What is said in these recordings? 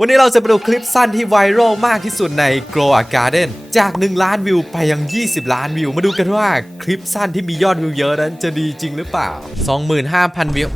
วันนี้เราจะไปดูคลิปสั้นที่ไวรัลมากที่สุดใน Grow a Garden จาก 1 ล้านวิวไปยัง 20 ล้านวิว มาดูกันว่าคลิปสั้นที่มียอดวิวเยอะนั้นจะดีจริงหรือเปล่า 25,000 วิว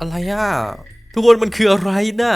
อะไรอะ ทุกคนมันคืออะไรน่ะ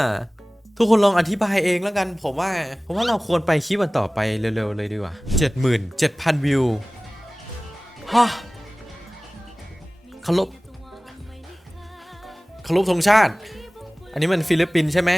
ทุกคนลองอธิบายเองแล้วกันผมว่า ผมว่าเราควรไปคลิปมันต่อไปเร็วๆเลยดีกว่า 77,000 วิวฮะเคารพเคารพธงชาติ อันนี้มันฟิลิปปินส์ใช่ไหม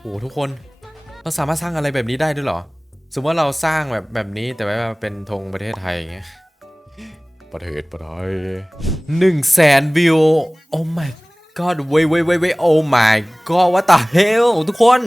โอ้ทุกคนเราสามารถสร้างอะไรแบบนี้ได้ด้วยเหรอ สมมติว่าเราสร้างแบบแบบนี้แต่ว่าเป็นธงประเทศไทยอย่างเงี้ย ประเทศประเทศหนึ่งแสนวิว โอ้ my god เว้ยเว้ยเว้ยเว้ยโอ้ my god what the hell ทุกคน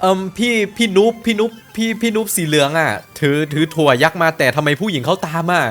เอิมพี่พี่นุ๊บพี่นุ๊บพี่พี่นุ๊บสีเหลืองอะ ถือถือถั่วยักษ์มาแต่ทำไมผู้หญิงเขาตามอะ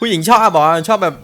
ผู้หญิงชอบบอกชอบแบบ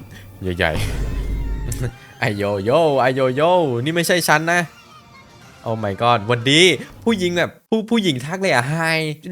ใหญ่ๆ ไอโยโยไอโยโยนี่ไม่ใช่ฉันนะโอ้ my god วันดี ผู้หญิงแบบผู้ผู้หญิงทักเลยอะไฮ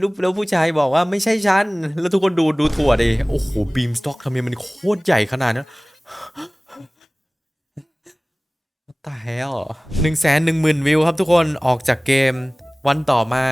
รูปแล้วผู้ชายบอกว่าไม่ใช่ฉัน แล้วทุกคนดูดูถั่วดิ โอ้โหบีมสต็อกทำไมมันโคตรใหญ่ขนาดนั้นตายแล้วหนึ่งแสนหนึ่งหมื่นวิวครับทุกคนออกจากเกมวันต่อมา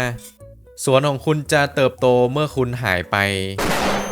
สวนของคุณจะเติบโตเมื่อคุณหายไป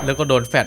แล้วก็โดนแฟด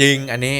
จริงอันนี้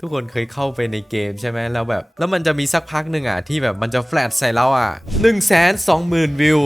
ทุกคนเคยเข้าไปในเกมใช่ไหมแล้วแบบ แล้วมันจะมีสักพักหนึ่งอะ ที่แบบมันจะแฟลชใส่เราอะ1 2 0 0 0 0วิว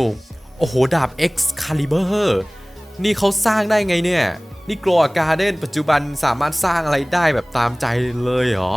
โอ้โห ดาบ Excalibur นี่เขาสร้างได้ไงเนี่ย นี่กลัวการ์เด้นปัจจุบันสามารถสร้างอะไรได้แบบตามใจเลยเหรอ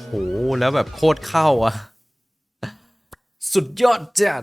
โหแล้วแบบโคตรเข้าอะ สุดยอดจัด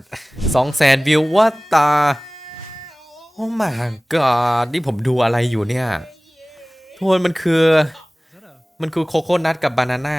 2 0 0 0 0 0วิวว่าตา โอ้ my god นี่ผมดูอะไรอยู่เนี่ยทุกคนมันคือ มันคือโคโค่นัทกับบานาน่า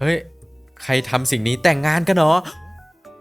เฮ้ย ใครทำสิ่งนี้แต่งงานกันเหรอ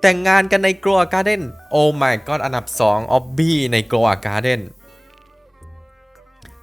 แต่งงานกันในก o วการ์เด้นโอ้ my god อันดับ2ออบบี้ในก o วการ์เด้น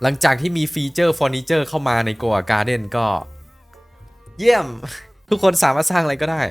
หลังจากที่มีฟีเจอร์เฟอร์นิเจอร์เข้ามาในก o วการ์เด้นก็ เยี่ยม ทุกคนสามารถสร้างอะไรก็ได้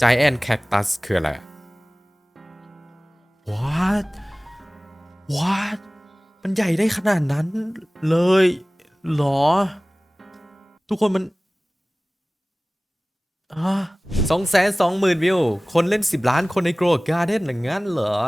Giant Cactus คืออะไร What What มันใหญ่ได้ขนาดนั้นเลย หรอ ทุกคนมันสองแสนสองหมื่นวิว คนเล่น 10 ล้านคนในโกรธการ์เด้นอย่างนั้นเหรอ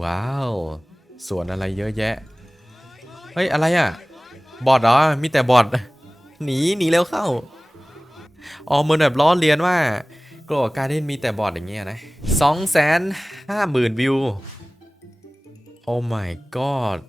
ว้าวสวนอะไรเยอะแยะ เฮ้ย อะไรอะ บอทเหรอ มีแต่บอทหนีหนีเร็วเข้าอ๋อเหมือนแบบล้อเลียนว่าโกรธการ์เด้นมีแต่บอทอย่างเงี้ยนะสองแสนห้าหมื่นวิว โอ้ my god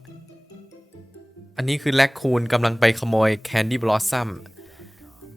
อันนี้คือแลคคูนกำลังไปขโมยแคนดี้บลอสซัม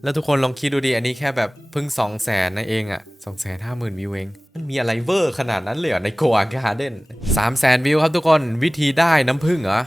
แล้วทุกคนลองคิดดูดิ อันนี้แค่แบบเพิ่ง2 0 0แสนนะเองอะ่ะ2 5 0 0 0 0 วิวเอง มันมีอะไรเวอร์ขนาดนั้นเลยเหรอในโกอาการ์เด้น3 0 0แสนวิวครับทุกคนวิธีได้น้ำผึ้งเหรอ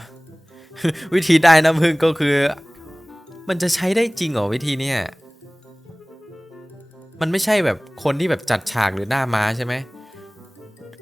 วิธีได้น้ำผึ้งก็คือ มันจะใช้ได้จริงเหรอวิธีเนี้ยมันไม่ใช่แบบคนที่แบบจัดฉากหรือหน้าม้าใช่ไหม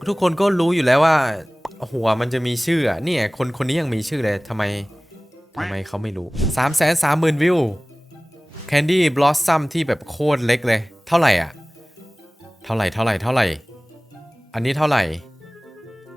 ทุกคนก็รู้อยู่แล้วว่าหัวมันจะมีชื่ออะเนี่ย คนคนนี้ยังมีชื่อเลยทำไม ทำไมเขาไม่รู้3ามแสนสามหมื่นวิว แคนดี้บลอสซัมที่แบบโคตรเล็กเลย เท่าไหร่อะ เท่าไหร่เท่าไหร่เท่าไหร่ อันนี้เท่าไหร่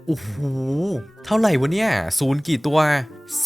โอ้โหเท่าไหร่วะเนี่ยศูนย์กี่ตัว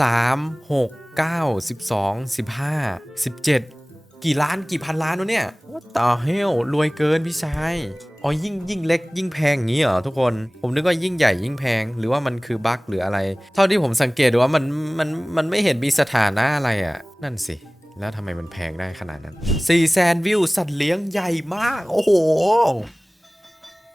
3 6 9 12 15 17 กี่ล้านกี่พันล้านวะเนี่ย What the hell รวยเกินพี่ชายอ๋อยิ่งยิ่งเล็กยิ่งแพงอย่างนี้เหรอทุกคน ผมนึกว่ายิ่งใหญ่ยิ่งแพงหรือว่ามันคือบั๊กหรืออะไร เท่าที่ผมสังเกตดูว่ามันมันมันไม่เห็นมีสถานะอะไรอะ่ะ นั่นสิแล้วทำไมมันแพงได้ขนาดนั้น4ี่แสนวิวสัตว์เลี้ยงใหญ่มาก โอ้โห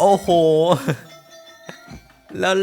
โอ้โห แล้ว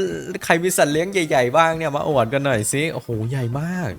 ใครมีสัตว์เลี้ยงใหญ่ ๆ บ้างเนี่ย มาอวดกันหน่อยสิ โอ้โห ใหญ่มาก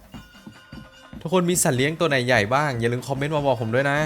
ทุกคนมีสัตว์เลี้ยงตัวไหนใหญ่บ้าง อย่าลืมคอมเมนต์มาบอกผมด้วยนะ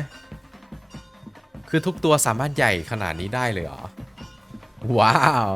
คือทุกตัวสามารถใหญ่ขนาดนี้ได้เลยเหรอ ว้าว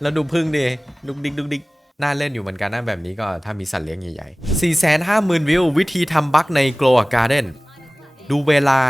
แล้วดูพึ่งดิดุกดิกดุกดิกน่าเล่นอยู่เหมือนกันนะแบบนี้ก็ถ้ามีสัตว์เลี้ยงใหญ่ๆ 4 5 0 0 0 0 วิว วิธีทำบั๊กใน Glow Garden ดูเวลา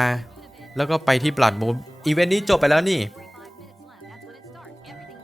แล้วก็ไปที่ปลัดมูฟอีเวนต์นี้จบไปแล้วนี่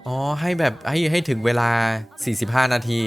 อ๋อ ให้แบบให้ให้ถึงเวลา 45 นาที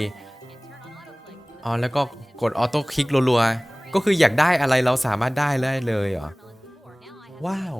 อ๋อ แล้วก็กดออโต้คลิกรัวๆ ก็คืออยากได้อะไรเราสามารถได้ได้เลยเหรอ ว้าว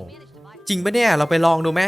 จริงปะเนี่ย เราไปลองดูไหม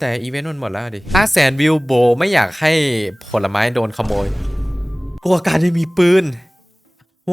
แต่อีเวนต์มันหมดแล้วดิห้าแสนวิวโบไม่อยากให้ผลไม้โดนขโมย กลัวการจะมีปืน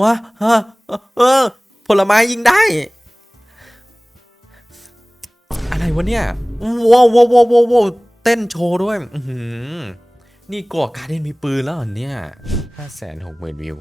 วะฮะเออ ผลไม้ยิงได้ อะไรวะเนี่ยว้าวว้าวว้าวว้าวเต้นโชว์ด้วยอื้อหือนี่กลัวการเด้นมีปืนแล้วเหรอเนี่ยห้าแสนหกหมื่นวิว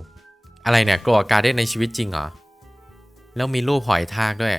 อะไรเนี่ยกลัวการเด้นในชีวิตจริงเหรอ แล้วมีรูปหอยทากด้วย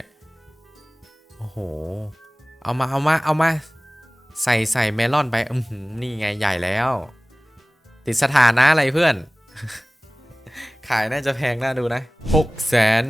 โอ้โห เอามาเอามาเอามา ใส่ใส่เมลอนไปอืนี่ไงใหญ่แล้ว ติดสถานะอะไรเพื่อน ขายน่าจะแพงน่าดูนะหกแสน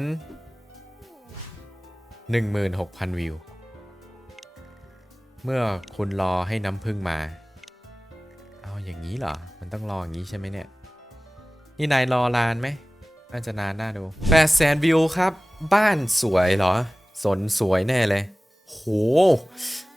หนึ่งหมื่นหกพันวิว เมื่อคุณรอให้น้ำพึ่งมา เอาอย่างนี้เหรอ มันต้องรออย่างนี้ใช่ไหมเนี่ย นี่นายรอนานไหม น่าจะนานน่าดูแปดแสนวิวครับ บ้านสวยเหรอ สนสวยแน่เลย โห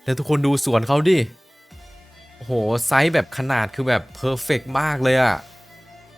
แล้วทุกคนดูสวนเขาดิ โอ้โห ไซส์แบบขนาดคือแบบเพอร์เฟกมากเลยอะ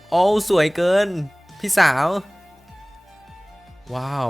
โอ้สวยเกิน พี่สาว ว้าว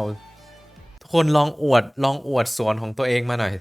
ทุกคนลองอวดลองอวดสวนของตัวเองมาหน่อย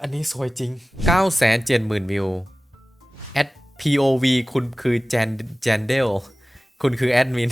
อันนี้สวยจริง 9 7 0 0 0 0วิวแอด POV คุณคือแจนแจนเดล คุณคือแอดมิน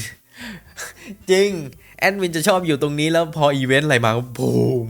จริง แอดมินจะชอบอยู่ตรงนี้แล้วพออีเวนต์อะไรมาก็บูม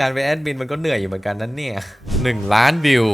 การเป็นแอดมินมันก็เหนื่อยอยู่เหมือนกันนั่นเนี่ยหนึ่งล้านวิว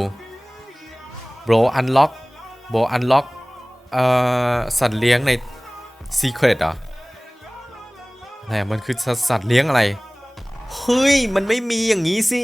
โบรอันล็อกโบอันล็อกเอ่อสัตว์เลี้ยงใน Secret เหรออะไรอะมันคือสัตว์เลี้ยงอะไร เฮ้ย มันไม่มีอย่างนี้สิ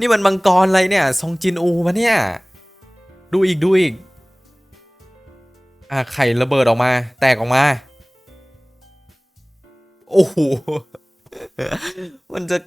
นี่มันมังกรอะไรเนี่ย ซองจินอูปะเนี่ย ดูอีกดูอีก อะไข่ระเบิดออกมา แตกออกมา โอ้โห มันจะ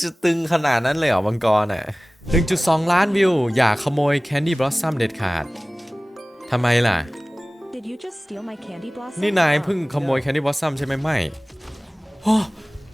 จะตึงขนาดนั้นเลยเหรอมังกรอะ 1.2 ล้านวิว อย่าขโมยแคนดี้บลอสซัมเด็ดขาดทำไมล่ะ Did you just steal my candy blossom? นี่นายเพิ่งขโมยแคนดี้บลอสซัมใช่ไหมไม่โอ้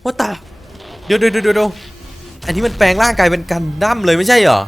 ว่าตาเดี๋ยวเดี๋ยวเดี๋ยวเดี๋ยวอันนี้มันแปลงร่างกายเป็นกันดั้มเลยไม่ใช่เหรอ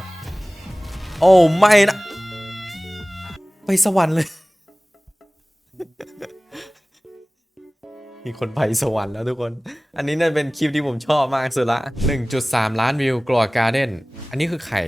โอ้ไม่นะ ไปสวรรค์เลย มีคนไปสวรรค์แล้วทุกคน อันนี้นั่นเป็นคลิปที่ผมชอบมากสุดละ 1.3 ล้านวิวกลัวการ์เด้น อันนี้คือไข่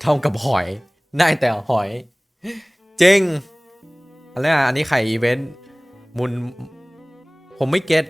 เท่ากับหอย ได้แต่หอย เจ๋งอะไรอะอันนี้ไข่อีเวนต์มุน ผมไม่เก็ต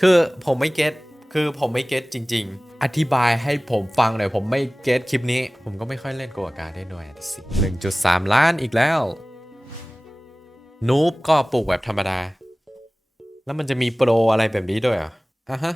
คือผมไม่เก็ต คือผมไม่เก็ตจริง ๆ อธิบายให้ผมฟังหน่อย ผมไม่เก็ตคลิปนี้ ผมก็ไม่ค่อยเล่นโกวการได้ด้วยสิ1.3 ล้านอีกแล้ว นูบก็ปลูกแบบธรรมดา แล้วมันจะมีโปรอะไรแบบนี้ด้วยอะอะฮะ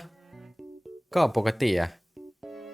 ก็ปกติอะ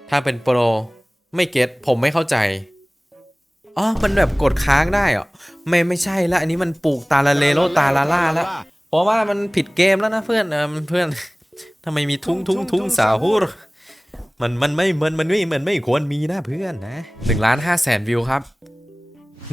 ถ้าเป็นโปร ไม่เก็ตผมไม่เข้าใจ อ๋อ มันแบบกดค้างได้เหรอ ไม่ไม่ใช่แล้วอันนี้มันปลูกตาลาเลโลตาลาล่าแล้ว เพราะว่ามันผิดเกมแล้วนะเพื่อนเออเพื่อนทำไมมีทุ้งทุ้งทุ้งสาหูรมันมันไม่มันมันไม่มันไม่ควรมีนะเพื่อนนะหนึ่งล้านห้าแสนวิวครับ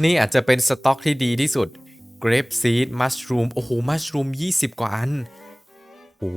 นี่อาจจะเป็นสต็อกที่ดีที่สุด grape seed mushroom โอ้โห mushroom 20 กว่าอันโอ้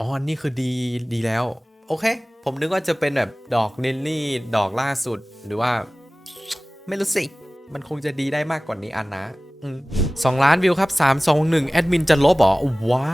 อ๋อนนี่คือดีดีแล้ว โอเค ผมนึกว่าจะเป็นแบบดอกลิลลี่ดอกล่าสุดหรือว่า ไม่รู้สิ มันคงจะดีได้มากกว่านี้อันนะสองล้านวิวครับ3 2 1แอดมินจะลบหรอว้า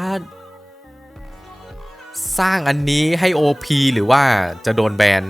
สร้างอันนี้ให้ OP หรือว่าจะโดนแบน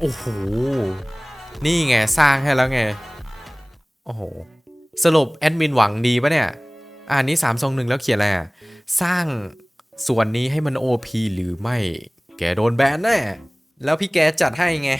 โอ้โห นี่ไง สร้างให้แล้วไง โอ้โห สรุปแอดมินหวังดีปะเนี่ย อ่านี้3 2 1แล้วเขียนอะไรสร้างส่วนนี้ให้มัน OP หรือไม่ แกโดนแบนแน่ แล้วพี่แกจัดให้ไง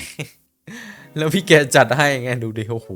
แล้วพี่แกจัดให้ไง ดูดิโอ้โห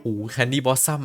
โอ้โหแคนดี้บอสซัม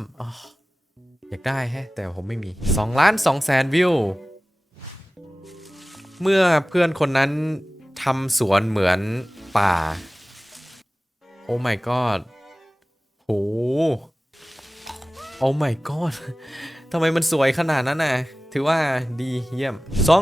อยากได้แฮะ แต่ผมไม่มี2ล้าน2แสนวิว เมื่อเพื่อนคนนั้นทำสวนเหมือนป่า โอ้ my god โห โอ้ my god ทำไมมันสวยขนาดนั้นน่ะ ถือว่าดีเยี่ยม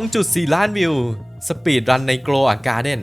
2.4 ล้านวิว สปีดรันในโกลอาการ์เด้น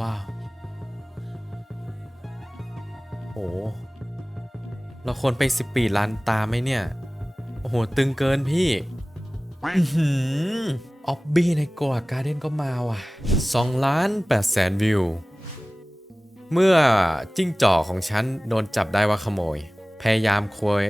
ว้าว โอ้เราควรไปสปีดรันตามไหมเนี่ย โอ้โห ตึงเกินพี่ออหือออบบี้ในโกลอาการ์เด้นก็มาว่ะ2ล้าน8แสนวิว เมื่อจิ้งจอกของฉันโดนจับได้ว่าขโมย พยายามโคย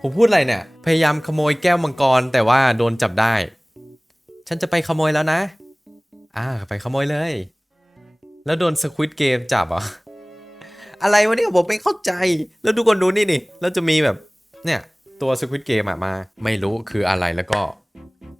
ผมพูดอะไรเนี่ย พยายามขโมยแก้วมังกรแต่ว่าโดนจับได้ ฉันจะไปขโมยแล้วนะ อ่าไปขโมยเลย แล้วโดนสควิตเกมจับอะอะไรวะเนี่ยผมไม่เข้าใจ แล้วทุกคนดูนี่นี่แล้วจะมีแบบ เนี่ย ตัวสควิตเกมมา ไม่รู้คืออะไรแล้วก็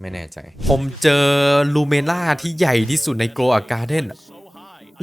ไม่แน่ใจ ผมเจอลูเมล่าที่ใหญ่ที่สุดในโกลอาการ์เดน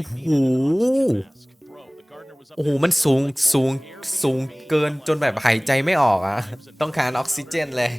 โอ้โหโอ้โห มันสูง สูง สูงเกินจนแบบหายใจไม่ออกอะต้องการออกซิเจนเลย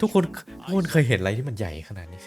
ทุกคนทุกคนเคยเห็นอะไรที่มันใหญ่ขนาดนี้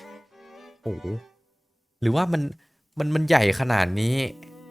โอ้โหหรือว่ามัน มัน มันใหญ่ขนาดนี้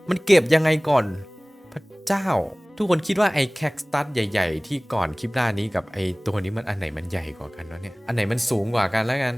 มันเก็บยังไงก่อน พระเจ้า ทุกคนคิดว่าไอ้แคคตัสใหญ่ ๆ ที่ก่อนคลิปหน้านี้กับไอ้ตัวนี้มันอันไหนมันใหญ่กว่ากันวะเนี่ย อันไหนมันสูงกว่ากันแล้วกัน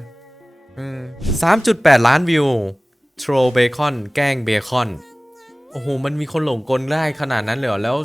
อืมสามจุดแปดล้านวิว โทรเบคอนแกล้งเบคอน โอ้โห มันมีคนหลงกลได้ขนาดนั้นเลยเหรอแล้ว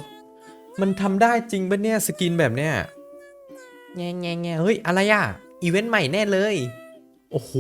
มันทำได้จริงปะเนี่ย สกินแบบเนี้ยแง่แง่แง่เฮ้ย อะไรอะ อีเวนต์ใหม่แน่เลย โอ้โห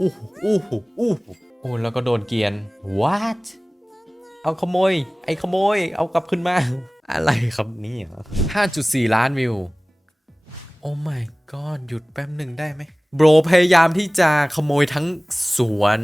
อู้หูอู้หูอู้หูโอ้แล้วก็โดนเกรียน what เอาขโมย ไอ้ขโมย เอากลับขึ้นมา อะไรครับเนี่ย5.4ล้านวิว โอ้ my god หยุดแป๊บหนึ่งได้ไหมโบรพยายามที่จะขโมยทั้ง สวน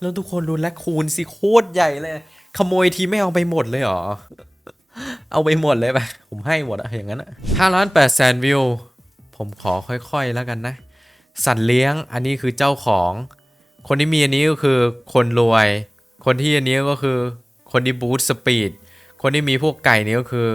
แล้วทุกคนดูแลคคูนสิโคตรใหญ่เลย ขโมยทีไม่เอาไปหมดเลยเหรอ เอาไปหมดเลยปะผมให้หมดอะอย่างนั้นอะ5ล้าน8แสนวิว ผมขอค่อยๆแล้วกันนะ สัตว์เลี้ยงอันนี้คือเจ้าของ คนที่มีอันนี้ก็คือคนรวย คนที่อันนี้ก็คือ คนที่บูตสปีด คนที่มีพวกไก่นี่ก็คือ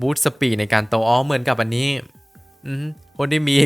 บูตสปีดในการโตอ๋อเหมือนกับอันนี้อืมคนที่มี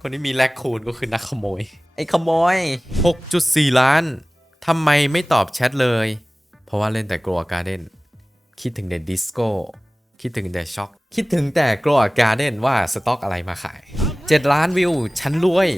คนที่มีแลกคูนก็คือนักขโมย ไอ้ขโมย 6.4 ล้าน ทำไมไม่ตอบแชทเลย เพราะว่าเล่นแต่กลัวการ์เด้นคิดถึงแต่ดิสโก้ คิดถึงแต่ช็อก คิดถึงแต่กลัวการ์เด้นว่าสต็อกอะไรมาขาย 7 ล้านวิว ฉันรวย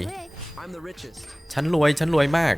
I'm the richest. ฉันรวย ฉันรวยมาก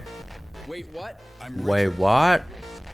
Wait, what? I'm Wait what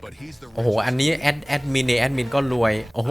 but he's the โอ้โห อันนี้แอดแอดมินในแอดมินก็รวย โอ้โห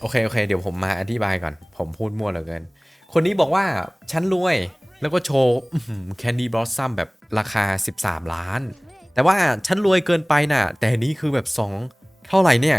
โอเค โอเค เดี๋ยวผมมาอธิบายก่อน ผมพูดมั่วเหลือเกิน คนนี้บอกว่า ฉันรวย แล้วก็โชว์แคนดี้บลอสซัมแบบราคา 13 ล้าน แต่ว่าฉันรวยเกินไปน่ะ แต่นี้คือแบบ 2 เท่าไหร่เนี่ย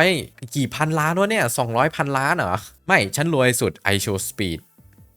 200 กี่พันล้านวะเนี่ย200 พันล้านเหรอ ไม่ ฉันรวยสุด I show speed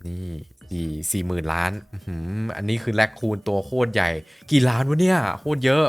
นี่สี่สี่หมื่นล้านอันนี้คือแลกคูณตัวโคตรใหญ่ กี่ล้านวะเนี่ยโคตรเยอะ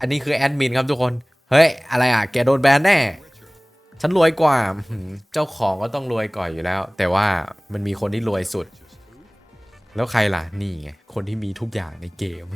อันนี้คือแอดมินครับทุกคน เฮ้ย อะไรอะ แกโดนแบนแน่ ฉันรวยกว่า เจ้าของก็ต้องรวยก่อนอยู่แล้ว แต่ว่ามันมีคนที่รวยสุด แล้วใครล่ะ นี่ไง คนที่มีทุกอย่างในเกม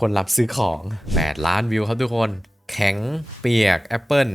คนรับซื้อของ 8 ล้านวิวครับทุกคน แข็งเปียกแอปเปิล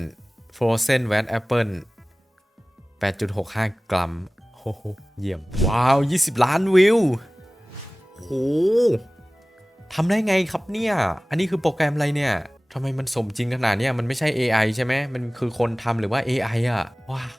ฟรอเซนแวตแอปเปิล8.65 กรัมโอ้โหเยี่ยม ว้าว 20 ล้านวิวโอ้โหทำได้ไงครับเนี่ย อันนี้คือโปรแกรมอะไรเนี่ยทำไมมันสมจริงขนาดนี้มันไม่ใช่ AI ใช่ไหมมันคือคนทำหรือว่า AI อะว้าว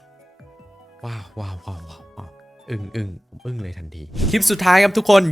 ว้าวว้าวว้าว อึ้งอึ้งผมอึ้งเลยทันที คลิปสุดท้ายครับทุกคน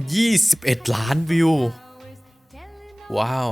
21 ล้านวิว ว้าว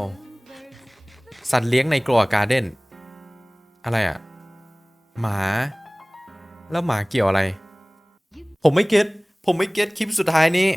สัตว์เลี้ยงในกลัวการ์เด้น อะไรอะ หมา แล้วหมาเกี่ยวอะไร ผมไม่เก็ตผมไม่เก็ตคลิปสุดท้ายนี้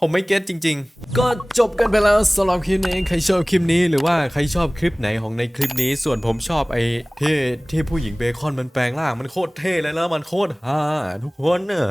ผมไม่เก็ตจริง ๆ ก็จบกันไปแล้วสำหรับคลิปนี้ใครชอบคลิปนี้หรือว่าใครชอบคลิปไหนของในคลิปนี้ ส่วนผมชอบไอ้ที่ที่ผู้หญิงเบคอนมันแปลงร่างมันโคตรเท่เลยแล้วมันโคตรฮาทุกคนเนอะ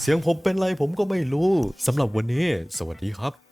เสียงผมเป็นไรผมก็ไม่รู้สำหรับวันนี้ สวัสดีครับ